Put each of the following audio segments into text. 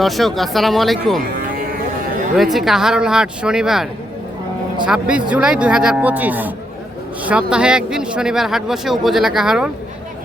দর্শক, আসসালামু আলাইকুম। রয়েছে কাহারোল হাট, শনিবার, ছাব্বিশ জুলাই দুই হাজার পঁচিশ। সপ্তাহে একদিন শনিবার হাট বসে উপজেলা কাহারোল,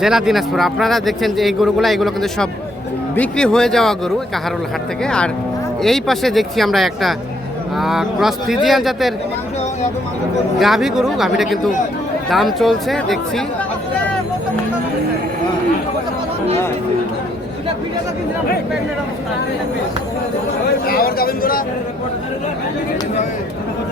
জেলা দিনাজপুর। আপনারা দেখছেন যে এই গরুগুলো, এগুলো কিন্তু সব বিক্রি হয়ে যাওয়া গরু কাহারোল হাট থেকে। আর এই পাশে দেখছি আমরা একটা ক্রস ফ্রিজিয়ান জাতের গাভী গরু। গাভীটা কিন্তু দাম চলছে, দেখছি।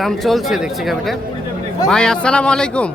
দাম চলছে দেখছি গাভিটা ভাই আসসালামু আলাইকুম।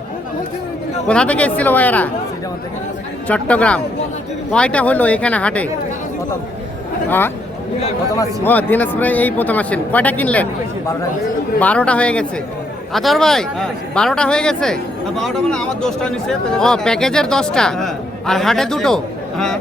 কোথা থেকে এসেছিল ভাইয়ারা? চট্টগ্রাম। কয়টা হলো এখানে হাটে? হ্যাঁ? ও দিনাজপুরে এই প্রথম আসেন কয়টা কিনলেন? বারোটা হয়ে গেছে। আতর ভাই বারোটা হয়ে গেছে? বারোটা মানে আমার দশটা নিচে ও প্যাকেজের দশটা? হ্যাঁ। আর হাটে দুটো? হ্যাঁ।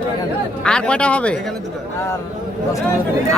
আর কয়টা হবে?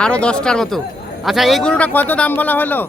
আরও দশটার মতো। আচ্ছা এই গরুটা কত দাম বলা হলো?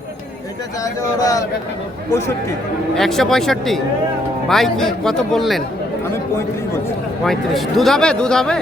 একশো পঁয়ষট্টি? ভাই কি কত বললেন? আমি পঁয়ত্রিশ বলছি। পঁয়ত্রিশ। দুধ হবে? দুধ হবে?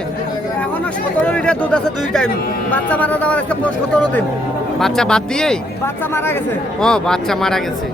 এখনও সতেরো লিটার দুধ আছে দুই টাইম বাচ্চা মারা যাওয়ার সতেরো দিন। বাচ্চা বাদ দিয়েই? বাচ্চা মারা গেছে। ও বাচ্চা মারা গেছে।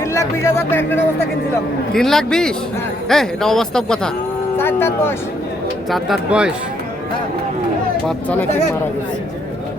তিন লাখ বিশ হাজার ব্যাংকের অবস্থা কিনছিলাম। তিন লাখ বিশ? হ্যাঁ। এটা অবাস্তব কথা। চার তার বয়স। চার দাঁত বয়স। বাচ্চা নাকি মারা গেছে।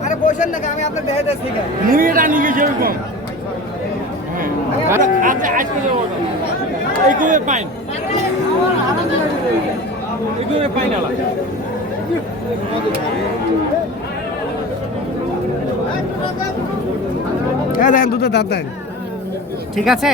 আরে বসেন নাকি আমি আপনার দেখে দিয়েছি মুই এটা নিয়ে গেছি ওরকম আর- আচ্ছা আজকে এইগুলো পাইন। এইগুলো পাইন আলা। হ্যাঁ দেখেন দুধের দাঁত দেন। ঠিক আছে?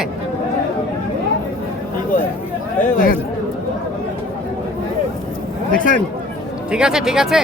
দেখছেন? ঠিক আছে ঠিক আছে।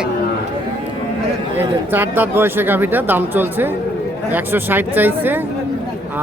চার দাঁত বয়সে গাভিটা দাম চলছে। একশো ষাট চাইছে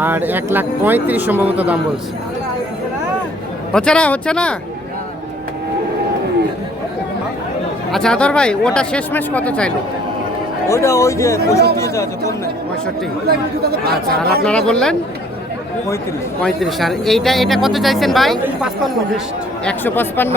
আর এক লাখ পঁয়ত্রিশ সম্ভবত দাম বলছে। হচ্ছে না হচ্ছে না? আচ্ছা আদর ভাই ওটা শেষমেশ কত চাইলো? ওইটা ওই যে পঁয়ষট্টি। আচ্ছা আর আপনারা বললেন? পঁয়ত্রিশ আর এইটা এটা কত চাইছেন ভাই পাঁচপান্ন একশো পাঁচপান্ন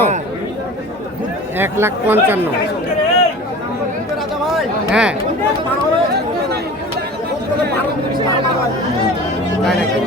এক লাখ পঞ্চান্ন হ্যাঁ তাই নাকি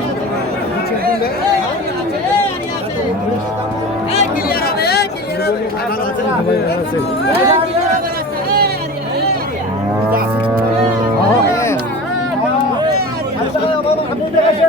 ঠিক আছে?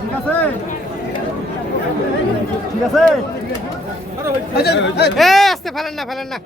ঠিক আছে? ঠিক আছে? এ ফেলেন না ফেলেন না।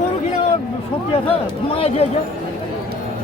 গরু কিনে শক্তি আছে ঘুমায় দিয়েছে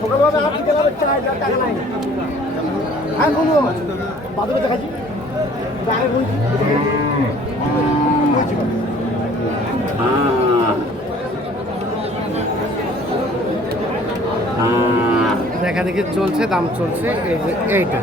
সকালবেলা গেলে টাকা নাই। হ্যাঁ কোনো বাদরে দেখাচ্ছি। গায়ে বলছি। দেখা দেখি চলছে দাম চলছে এই এইটা।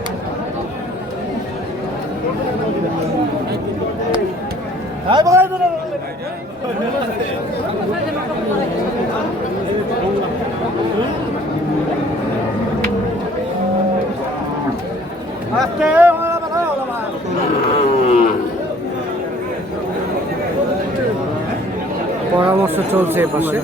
পরামর্শ চলছে এ পাশে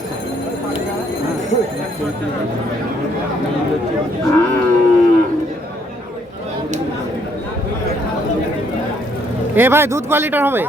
এ ভাই, দুধ কোয়ালিটার হবে।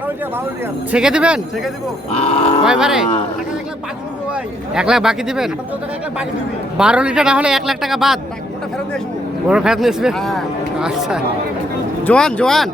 ছেঁকে দিবেন? কয়বারে এক লাখ বাকি দিবেন? বারো লিটার না হলে এক লাখ টাকা বাদ। ওটা ফেরত দিয়ে আসব? বড় আচ্ছা। জোয়ান জোয়ান।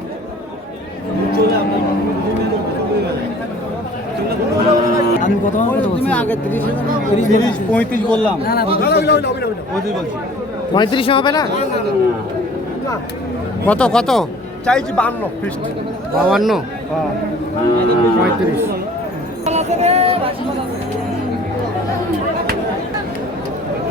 আমি কত তুমি আগে 30 30 35 বললাম। না না পঁয়ত্রিশ বলছি। হবে না? কত কত? চাইছি 52 ফিক্সড বাউান্ন পঁয়ত্রিশ।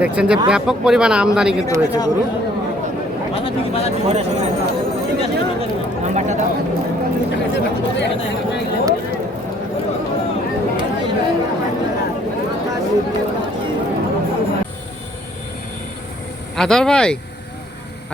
দেখছেন যে ব্যাপক পরিমাণ আমদানি কিন্তু হয়েছে গরু। আদর ভাই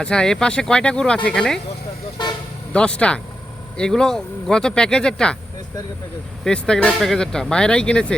আচ্ছা এ পাশে কয়টা গরু আছে এখানে? দশটা। এগুলো গত প্যাকেজেরটা? তেইশ তারিখের প্যাকেজেরটা। বাইরেই কিনেছে।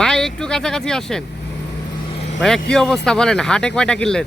ভাই, একটু কাছাকাছি আসেন। ভাইয়া, কি অবস্থা বলেন? হাটে কয়টা কিনলেন?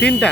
তিনটা।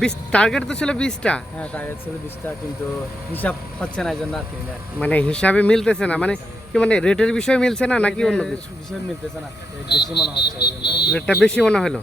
বিশ টার্গেট তো ছিল বিশটা। হ্যাঁ টার্গেট ছিল বিশটা কিন্তু হিসাব হচ্ছে না এই জন্য আর কি না মানে হিসাবে মিলতেছে না মানে কি মানে রেটের বিষয় মিলছে না নাকি অন্য কিছু? বিষয় মিলতেছে না এই বেশি মনে হচ্ছে এই জন্য। রেটটা বেশি মনে হলো।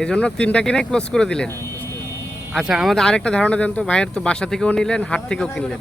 এই জন্য তিনটা কিনে ক্লোজ করে দিলেন। আচ্ছা আমাদের আরেকটা ধারণা দেন তো ভাইয়ের তো বাসা থেকেও নিলেন হাট থেকেও কিনলেন।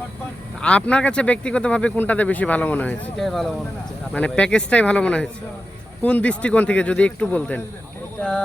আপনার কাছে ব্যক্তিগতভাবে কোনটাতে বেশি ভালো মনে হয়েছে? এটাই ভালো মনে হচ্ছে। মানে প্যাকেজটাই ভালো মনে হয়েছে। কোন দৃষ্টিকোণ থেকে যদি একটু বলতেন? এটা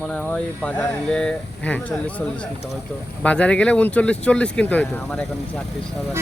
মনে হয় বাজার নিলে হ্যাঁ। চল্লিশ চল্লিশ কিন্তু হয়তো বাজারে গেলে উনচল্লিশ চল্লিশ কিনতে হইতো আমার এখন আটত্রিশ হাজার।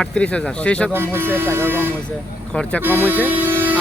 আটত্রিশ হাজার। সেই সব কম হয়েছে টাকা কম হয়েছে। খরচা কম হয়েছে।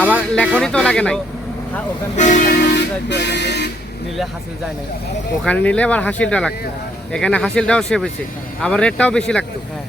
আবার লেখনই তো লাগে নাই। হ্যাঁ ওখান থেকে নিলে হাসিল যায় না। ওখানে নিলে আবার হাসিলটা লাগতো। এখানে হাসিলটাও সেভ হয়েছে আবার রেটটাও বেশি লাগতো। হ্যাঁ।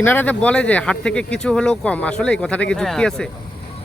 ইনারা যে বলে যে হাট থেকে কিছু হলেও কম। আসলে এই কথাটা কি যুক্তি হ্যাঁ, আছে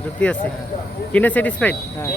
যুক্তি আছে। কিনে স্যাটিসফাইড হ্যাঁ।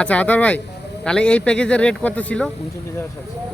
আচ্ছা আদার ভাই তাহলে এই প্যাকেজের রেট কত ছিল?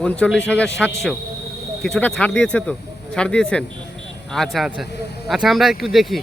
উনচল্লিশ হাজার সাতশো। কিছুটা ছাড় দিয়েছে তো? ছাড় দিয়েছেন? আচ্ছা আচ্ছা। আচ্ছা আমরা একটু দেখি।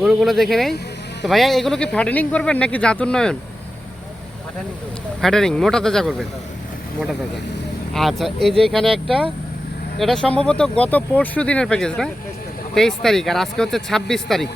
গরুগুলো দেখে নেই। তো ভাইয়া, এগুলো কি ফ্যাটেনিং করবেন নাকি জাত উন্নয়ন ফ্যাটারিং মোটা তাজা করবেন। মোটা তাজা। আচ্ছা এই যে এখানে একটা, এটা সম্ভবত গত পরশু দিনের প্যাকেজ না? তেইশ তারিখ, আর আজকে হচ্ছে ছাব্বিশ তারিখ।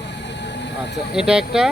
আচ্ছা এটা একটা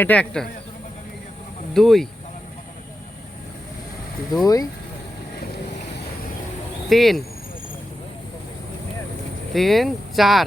এটা একটা। দুই। দুই। তিন। তিন চার।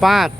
পাঁচ।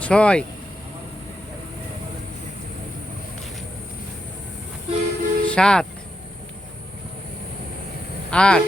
ছয়। সাত। আট।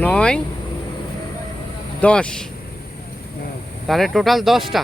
নয়। দশ। তাহলে টোটাল দশটা।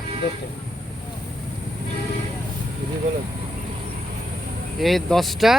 এই দশটা।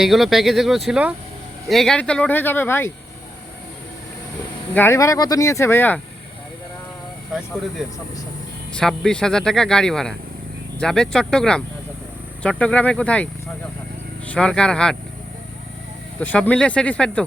এইগুলো প্যাকেজ এগুলো ছিল। এই গাড়িতে লোড হয়ে যাবে ভাই। গাড়ি ভাড়া কত নিয়েছে ভাইয়া? ছাব্বিশ হাজার টাকা গাড়ি ভাড়া। যাবে চট্টগ্রাম। চট্টগ্রামে কোথায়? সরকার হাট তো সব মিলিয়ে স্যাটিসফাইড তো?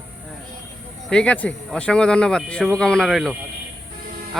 ঠিক আছে অসংখ্য ধন্যবাদ শুভকামনা রইল।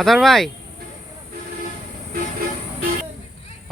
আদার ভাই।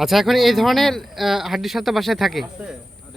আচ্ছা এখন এই ধরনের হাড্ডি সাথে বাসায় থাকে?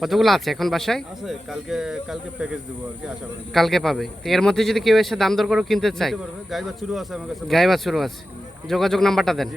কতগুলো আছে এখন বাসায়? কালকে কালকে প্যাকেজ দেবো আর কি আশা করি। কালকে পাবে। তো এর মধ্যে যদি কেউ এসে দাম দর করে কিনতে চায়? গাই বাছুরও আছে আমার কাছে। গায়ে বাছুরও আছে। যোগাযোগ নাম্বারটা দেন।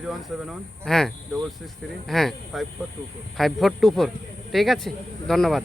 হ্যাঁ। হ্যাঁ। Five four two four. ঠিক আছে ধন্যবাদ।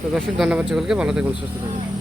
তো দর্শক ধন্যবাদ সকলকে। ভালো থাকুন সুস্থ থাকুন।